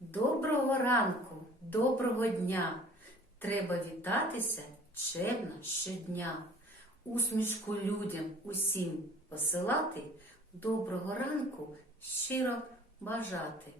Доброго ранку, доброго дня. Треба вітатися чемно щодня. Усмішку людям усім посилати, доброго ранку щиро бажати.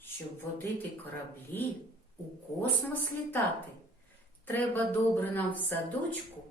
Щоб водити кораблі, у космос літати, треба добре нам в садочку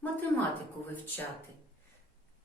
математику вивчати.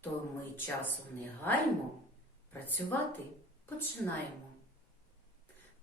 То ми часу не гаймо, працювати починаємо.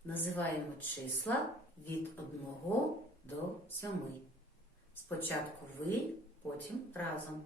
Називаємо числа від 1 до 7. Спочатку ви, потім разом.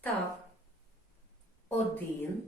Так. Один,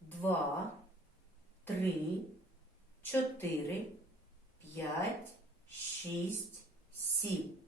два, три, чотири, п'ять, шість, сім.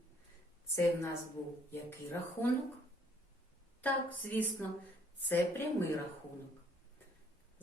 Це в нас був який рахунок? Так, звісно, це прямий рахунок.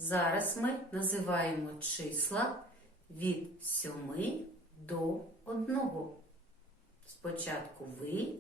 Зараз ми називаємо числа від 7 до 1. Спочатку ви,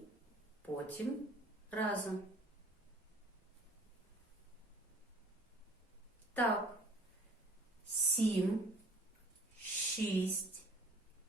потім разом. Так. 7, 6,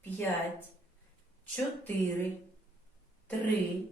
5, 4, 3,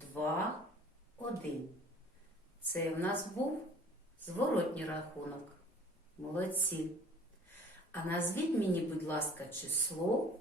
2, 1. Це в нас був зворотній рахунок. Молодці. А назвіть мені, будь ласка, число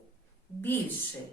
більше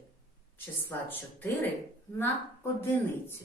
числа 4 на одиницю.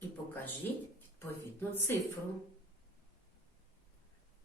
І покажіть відповідну цифру.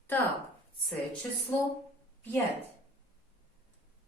Так, це число 5.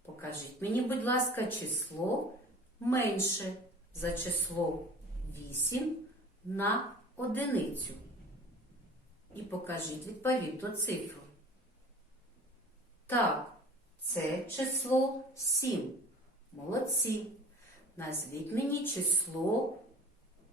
Покажіть мені, будь ласка, число менше за число 8 на одиницю. Покажіть відповідну цифру. Так, це число 7. Молодці. Назвіть мені число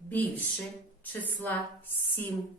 більше числа 7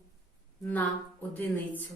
на одиницю.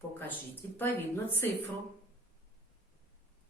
Покажіть відповідну цифру.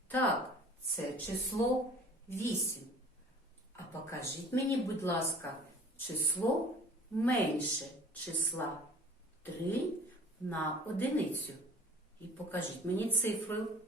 Так, це число 8. А покажіть мені, будь ласка, число менше числа 3 на одиницю. І покажіть мені цифрою.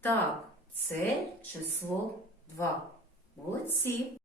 Так, це число 2. Молодці.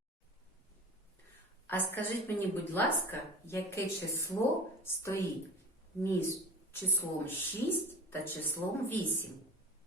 А скажіть мені, будь ласка, яке число стоїть між числом 6 та числом 8?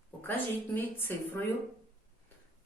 Покажіть мені цифрою.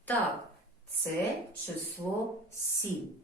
Так, це число 7.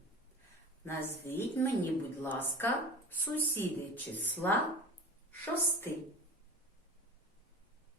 Назвіть мені, будь ласка, сусіди числа 6.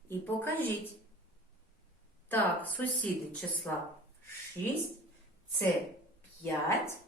І покажіть. Так, сусіди числа 6 це 5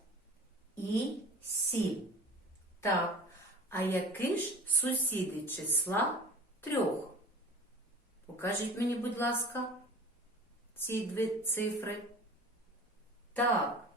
і 7. Так, а які ж сусіди числа 3? Покажіть мені, будь ласка, ці дві цифри. Так,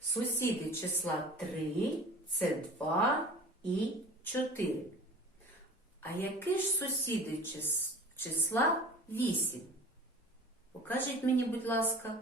сусіди числа 3 це 2 і 4. А які ж сусіди чис- числа 8? Покажіть мені, будь ласка.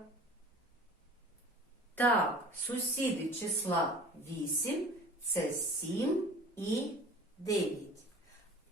Так, сусіди числа 8 це 7 і 9.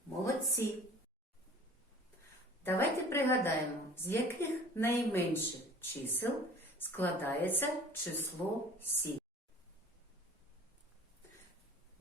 Молодці. Давайте пригадаємо, з яких найменших чисел складається число 7.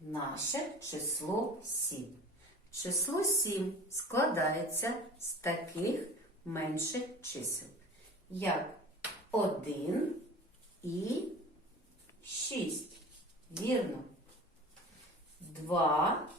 Наше число 7. Число 7 складається з таких менших чисел, як 1 і 6. Вірно. 2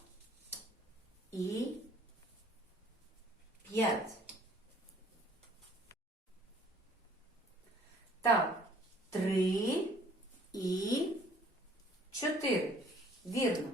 і 5. Так, 3 і 4. Вірно.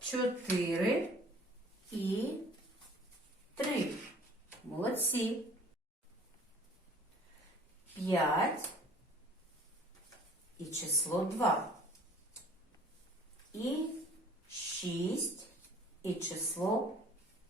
4 і 3. Молодці. 5 і число 2. І 6 і число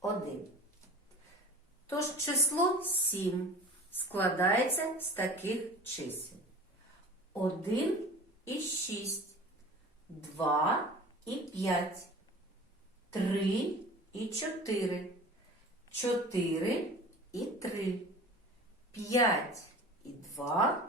1. Тож число 7 складається з таких чисел. 1 і 6, 2 і 5, 3 і 4. 4 і 3. 5 і 2,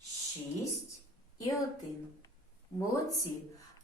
6 і 1. Молодці.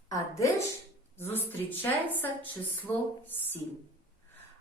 А де ж зустрічається число 7?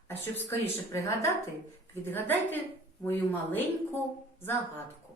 А щоб скоріше пригадати, відгадайте мою маленьку загадку.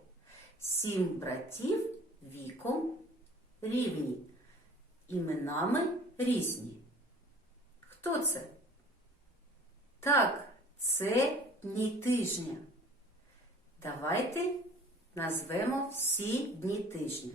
Сім братів віком рівні, іменами різні. Хто це? Так, це дні тижня. Давайте назвемо всі дні тижня.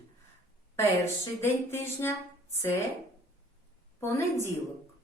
Перший день тижня це понеділок.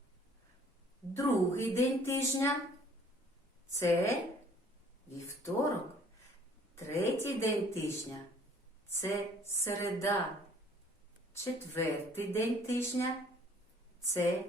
Другий день тижня це вівторок. Третій день тижня це середа. Четвертий день тижня це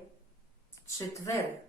четвер.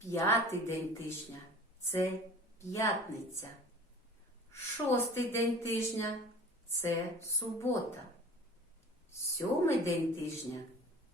П'ятий день тижня це п'ятниця. Шостий день тижня це субота. Сьомий день тижня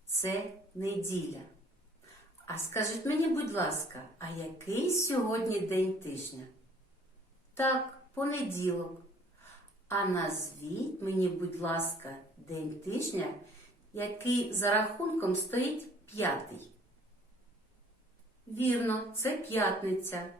це неділя. А скажіть мені, будь ласка, а який сьогодні день тижня? Так, понеділок. А назвіть мені, будь ласка, день тижня, який за рахунком стоїть п'ятий. Вірно, це п'ятниця.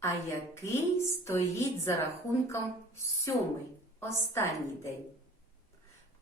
А який стоїть за рахунком сьомий, останній день?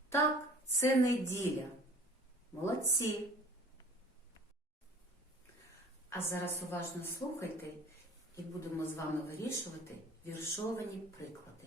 Так, це неділя. Молодці. А зараз уважно слухайте і будемо з вами вирішувати віршовані приклади.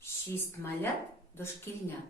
Шість малят дошкільнят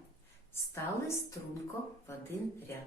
стали струнко в один ряд.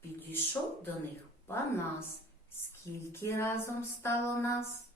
Підійшов до них Панас. Скільки разом стало нас?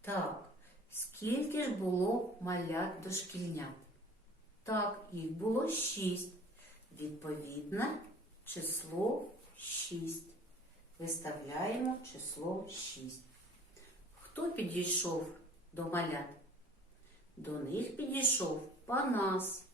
Так, скільки ж було малят дошкільнят? Так, їх було шість. Відповідне число шість. Виставляємо число шість. Хто підійшов до малят? До них підійшов Панас.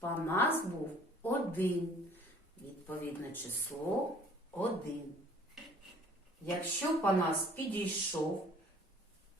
Панас був один. Відповідне число один. Якщо Панас підійшов,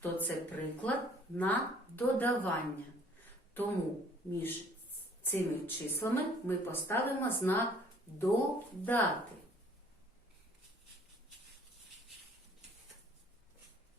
то це приклад на додавання. Тому між цими числами ми поставимо знак додати.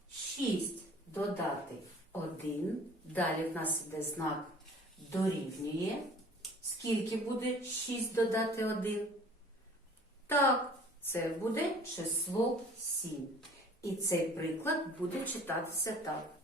Шість додати один. Далі в нас іде знак дорівнює. Скільки буде 6 додати 1? Так, це буде число 7. І цей приклад буде читатися так.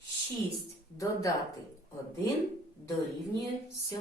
6 додати 1 дорівнює 7.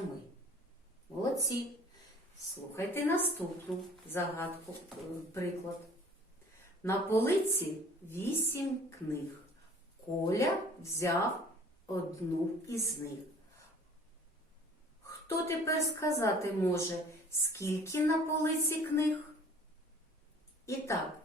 Молодці. Слухайте наступну загадку, е, приклад. На полиці 8 книг. Коля взяв одну із них. Хто тепер сказати може, скільки на полиці книг? І так,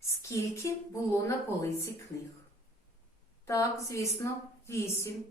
скільки було на полиці книг? Так, звісно, вісім.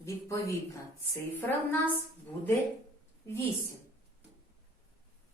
Відповідна цифра в нас буде вісім.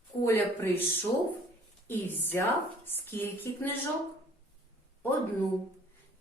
Коля прийшов і взяв скільки книжок? Одну.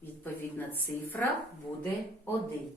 Відповідна цифра буде один.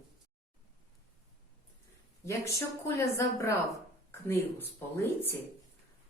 Якщо Коля забрав книгу з полиці,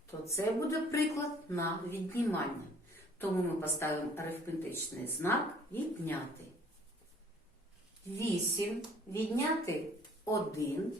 то це буде приклад на віднімання. Тому ми поставимо арифметичний знак відняти. 8 відняти 1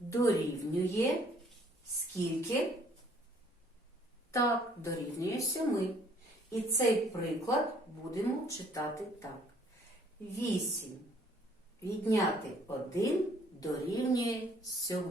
дорівнює скільки? Так, дорівнює 7. І цей приклад будемо читати так. 8 відняти 1 дорівнює 7.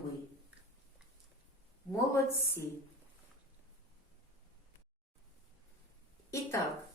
Молодці. І так,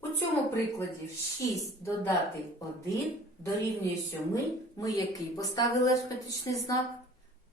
у цьому прикладі 6 додати 1 дорівнює 7. Ми який поставили арифметичний знак?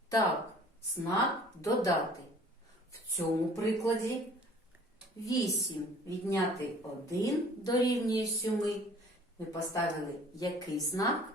Так, знак додати. В цьому прикладі 8 відняти 1 дорівнює 7. Ми поставили який знак?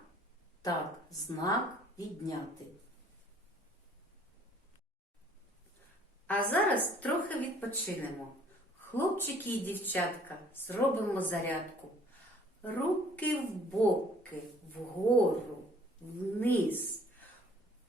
Так, знак відняти. А зараз трохи відпочинемо. Хлопчики і дівчатка, зробимо зарядку. Руки в боки, вгору, вниз.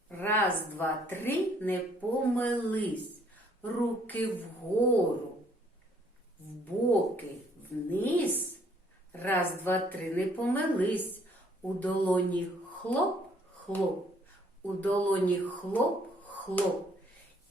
Раз, два, три, не помились. Руки вгору, в боки, вниз. Раз, два, три, не помились. У долоні хлоп, хлоп, у долоні хлоп, хлоп.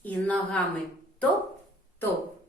І ногами топ, топ,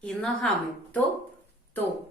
і ногами топ, топ.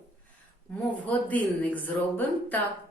Мов годинник зробим так.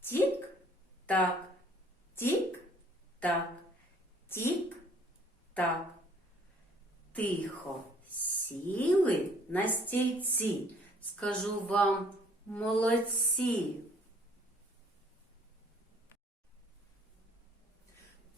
Тік, так, тік, так, тік, так. Тихо сіли на стільці. Скажу вам молодці.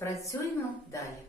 Працюємо далі.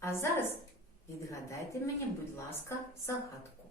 А зараз відгадайте мені, будь ласка, загадку.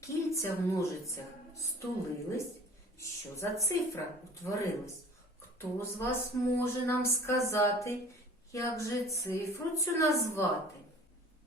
Кільця в ножицях стулились. Що за цифра утворилась? Хто з вас може нам сказати, як же цифру цю назвати?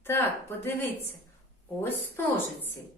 Так, подивіться, ось ножиці.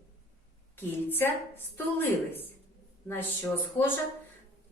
Кільця стулились. На що схоже?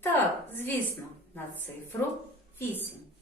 Так, звісно, на цифру 8.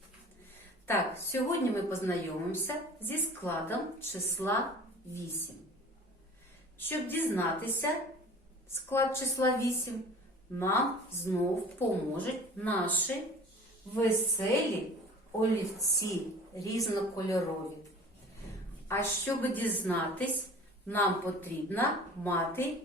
Так, сьогодні ми познайомимося зі складом числа 8. Щоб дізнатися склад числа 8, нам знов поможуть наші веселі олівці різнокольорові. А щоб дізнатись, нам потрібно мати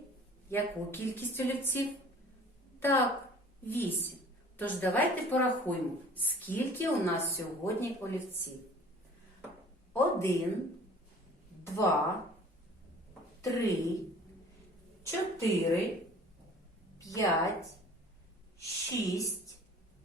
яку кількість олівців? Так, 8. Тож давайте порахуємо, скільки у нас сьогодні олівців. Один, два, три, чотири, п'ять, шість,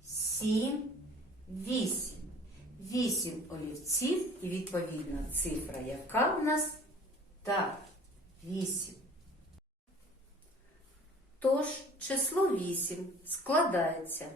сім, вісім. Вісім олівців і відповідна цифра, яка в нас? Так, вісім. Тож число 8 складається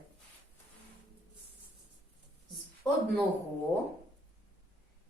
одного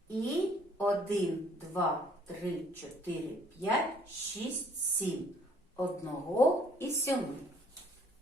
і 1, 2, 3, 4, 5, 6, 7. Одного і сьоми.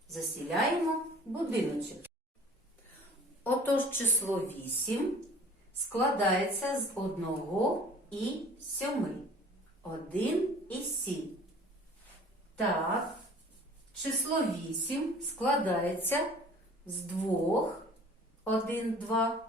Засіляємо будиночок. Отож число 8 складається з одного і сьоми. 1 і 7. Так. Число 8 складається з двох, 1, 2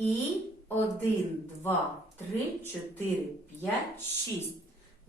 і 1, 2, 3, 4, 5, 6.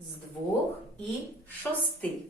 З двох і шести.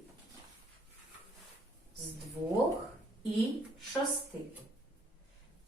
З двох і шести.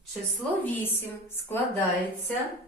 Число 8 складається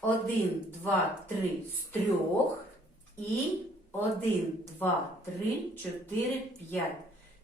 1, 2, 3 з трьох і 1, 2, 3, 4, 5.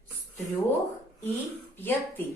З трьох і п'яти.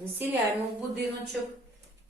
Засіляємо в будиночок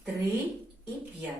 3 і 5.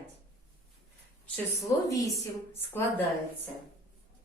Число 8 складається,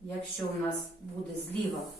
якщо у нас буде зліва,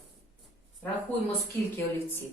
рахуємо скільки олівців.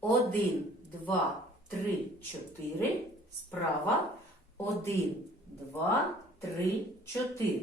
1, 2, 3, 4. Справа 1, 2, 3, 4.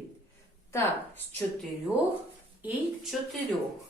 Так, з чотирьох і чотирьох.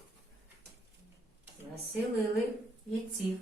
Заселили яйців.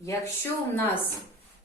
Якщо у нас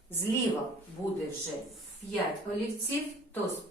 зліва буде вже 5 олівців, то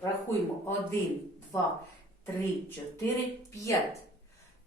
рахуємо 1, 2, 3, 4, 5.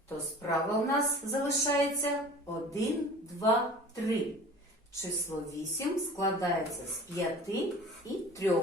То справа у нас залишається 1, 2, 3. Число 8 складається з 5 і 3.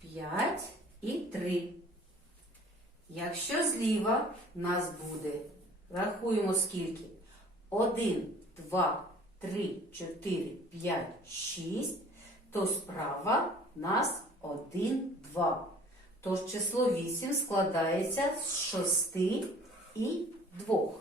5 і 3. Якщо зліва в нас буде, рахуємо скільки? 1, 2, 3, 4, 5, 6, то справа нас 1, 2. Тож число 8 складається з 6 і 2.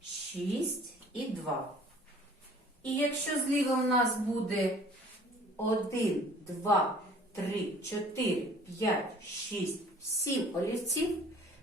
6 і 2. І якщо зліва в нас буде 1, 2, 3, 4, 5, 6, 7 олівців,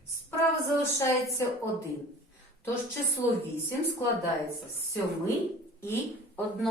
справа залишається 1. Тож число 8 складається з 7 і 1.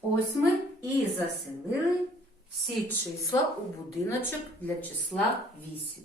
Ось ми і заселили всі числа у будиночок для числа 8.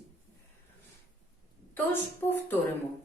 Тож повторимо.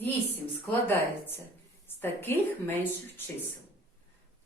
8 складається з таких менших чисел,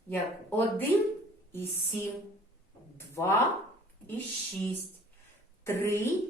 як 1 і 7, 2 і 6, 3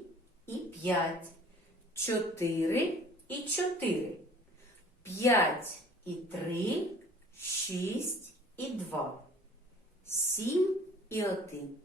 і 5, 4 і 4, 5 і 3, 6 і 2, 7 і 1.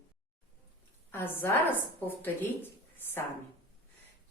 А зараз повторіть самі.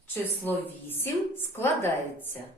Число 8 складається.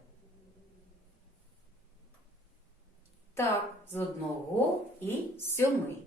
Так, з одного і сьоми.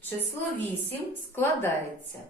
Число 8 складається.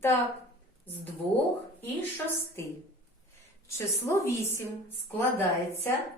Так, з двох і шести. Число 8 складається.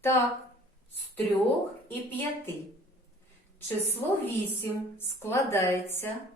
Так, з трьох і п'яти. Число 8 складається.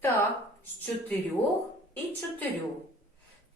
Так, з чотирьох і чотирьох.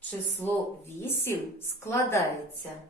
Число 8 складається.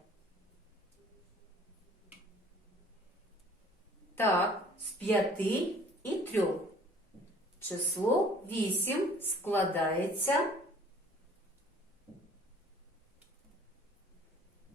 Так, з п'яти і трьох. Число 8 складається.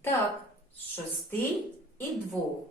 Так, з шести і двох.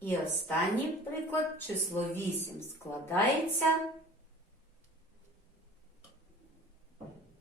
І останній приклад число 8 складається.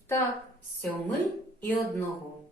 Так, з сьоми і одного.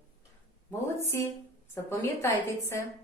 Молодці, запам'ятайте це.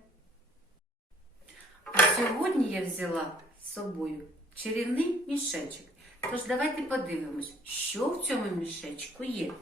Сьогодні я взяла з собою чарівний мішечок. Тож давайте подивимось, що в цьому мішечку є.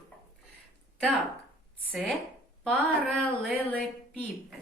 Так, це паралелепіпед.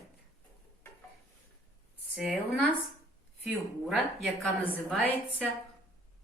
Це у нас фігура, яка називається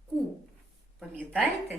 куб. Пам'ятаєте?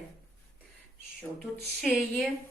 Що тут ще є?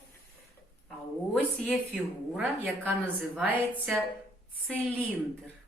А ось є фігура, яка називається циліндр.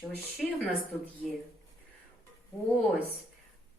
Що ще в нас тут є? Ось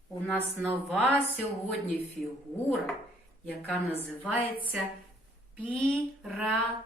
у нас нова сьогодні фігура, яка називається піраміда.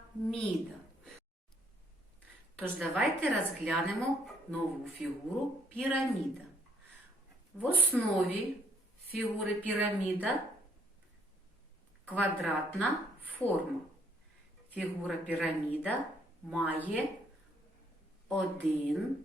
Тож давайте розглянемо нову фігуру піраміда. В основі фігури піраміда квадратна форма. Фігура піраміда має 1,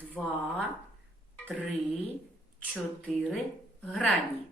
2, 3, 4 грані.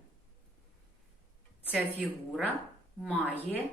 Ця фігура має,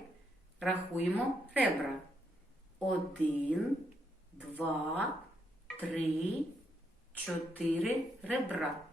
рахуємо ребра. 1, 2, 3, 4 ребра.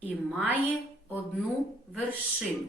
І має одну вершину.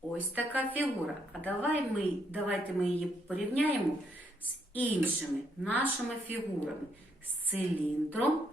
Ось така фігура. А давай ми, давайте ми її порівняємо з іншими нашими фігурами. З циліндром,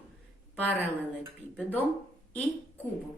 паралелепіпедом і кубом.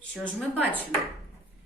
Що ж ми бачимо?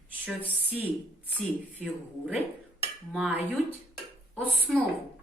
Що всі ці фігури мають основу.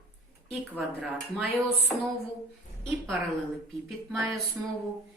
І квадрат має основу, і паралелепіпед має основу,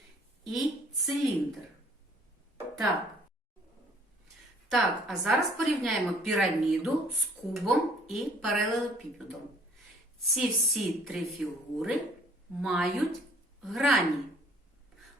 і циліндр. Так. Так, а зараз порівняємо піраміду з кубом і паралелепіпедом. Ці всі три фігури мають грані.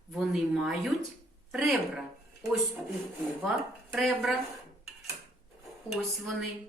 Вони мають ребра. Ось у куба ребра. Ось вони.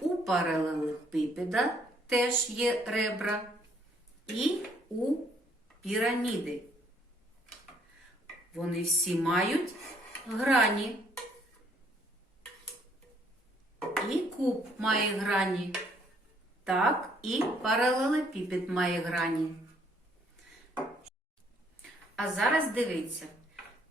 У паралелепіпеда теж є ребра. І у піраміди. Вони всі мають грані. І куб має грані. Так, і паралелепіпед має грані. А зараз дивіться,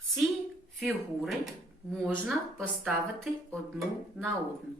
ці фігури можна поставити одну на одну.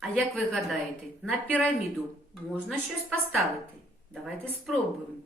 А як ви гадаєте, на піраміду можна щось поставити? Давайте спробуємо.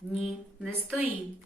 Ні, не стоїть,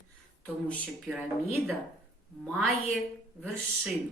тому що піраміда має вершину.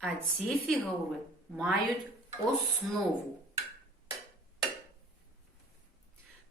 А ці фігури мають основу.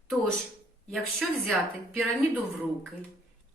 Тож, якщо взяти піраміду в руки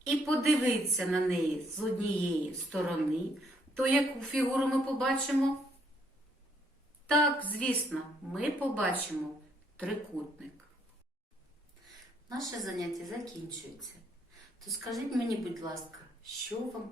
і подивитися на неї з однієї сторони, то яку фігуру ми побачимо? Так, звісно, ми побачимо трикутник. Наше заняття закінчується. То скажіть мені, будь ласка, що вам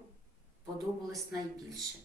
подобалось найбільше?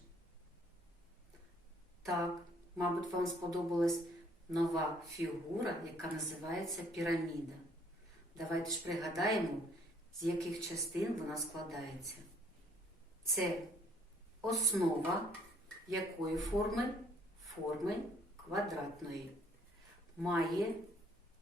Так, мабуть, вам сподобалась нова фігура, яка називається піраміда. Давайте ж пригадаємо, з яких частин вона складається. Це основа якої форми? Форми квадратної. Має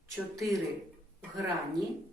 чотири грані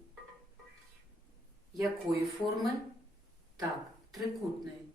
якої форми? Так, трикутної.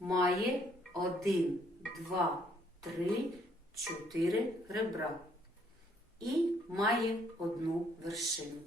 Має один, два, три, чотири ребра. І має одну вершину.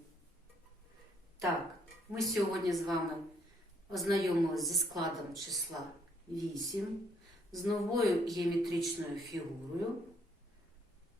Так, ми сьогодні з вами ознайомилися зі складом числа 8, з новою геометричною фігурою.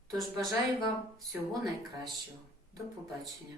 Тож бажаю вам всього найкращого. До побачення!